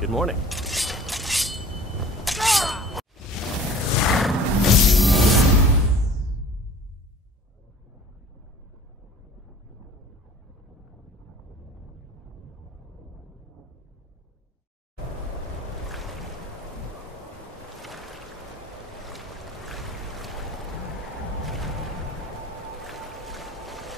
Good morning.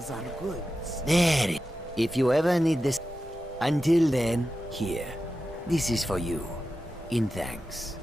Come and our goods. There. If you ever need this... Until then, here. This is for you. In thanks.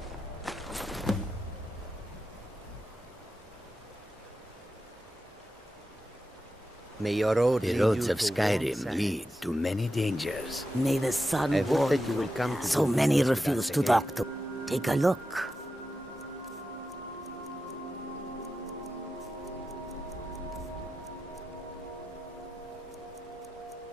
May your road the roads of Skyrim lead to many dangers. May the sun I hope warm that you will come to So many refuse to talk to. Take a look.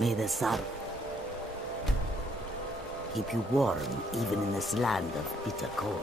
May the sun keep you warm even in this land of bitter cold.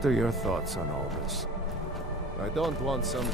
What are your thoughts on all this? I don't want some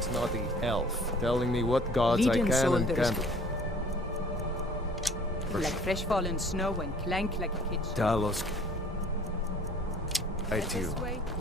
snotty elf telling me what gods Legion I can and can't. Like fresh fallen snow and clank like a kitchen. Talos. I too.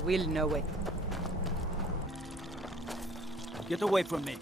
we'll know it. Get away from me.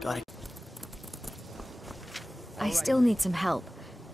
Got it. I still need some help.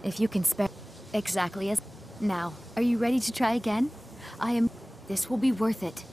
If you can spare. Exactly as. Now, are you ready to try again? I am. This will be worth it.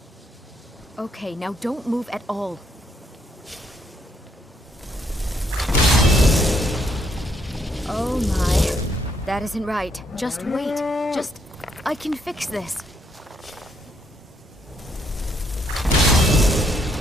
Okay, now don't move at all. Oh my. That isn't right. Just wait. Just. I can fix this.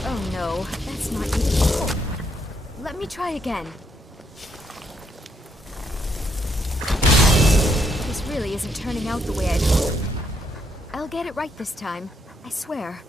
Oh no, that's not even. Let me try again. This really isn't turning out the way I'd hoped. I'll get it right this time. I swear.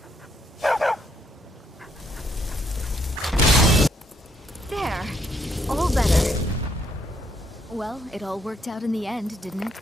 There. All better. Well, it all worked out in the end, didn't it?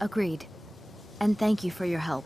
Agreed. And thank you for your help.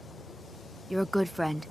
You're a good friend.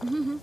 Mm-hmm.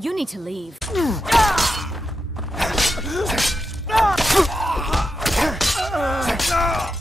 You need to leave.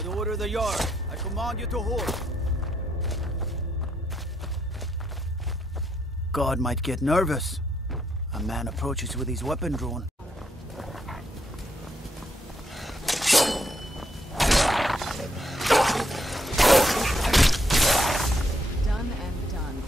By the order of the Jarl, I command you to halt. God might get nervous. A man approaches with his weapon drawn. Done and done.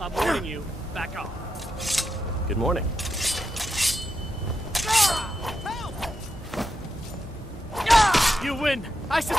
I'm warning you. Back off. Good morning. You win. I said.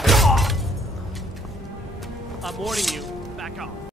I'm warning you. Back off.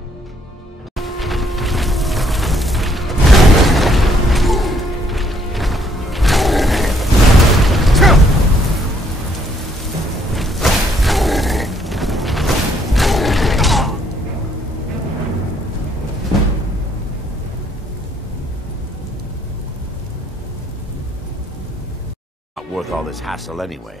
This hassle anyway.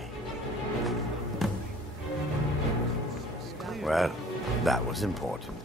Well, that was important.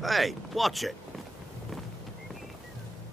Hey, watch it.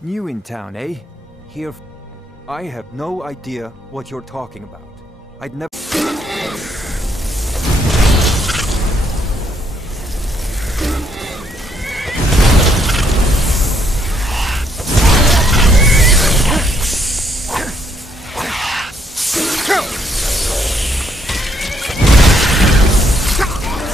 New in town, eh? Here. I have no idea what you're talking about. I'd never.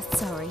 Sorry.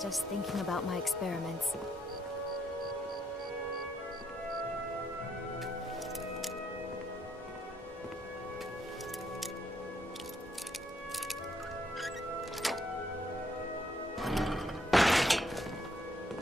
Just thinking about my experiments.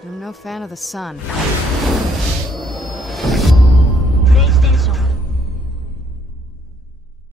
I'm no fan of the sun.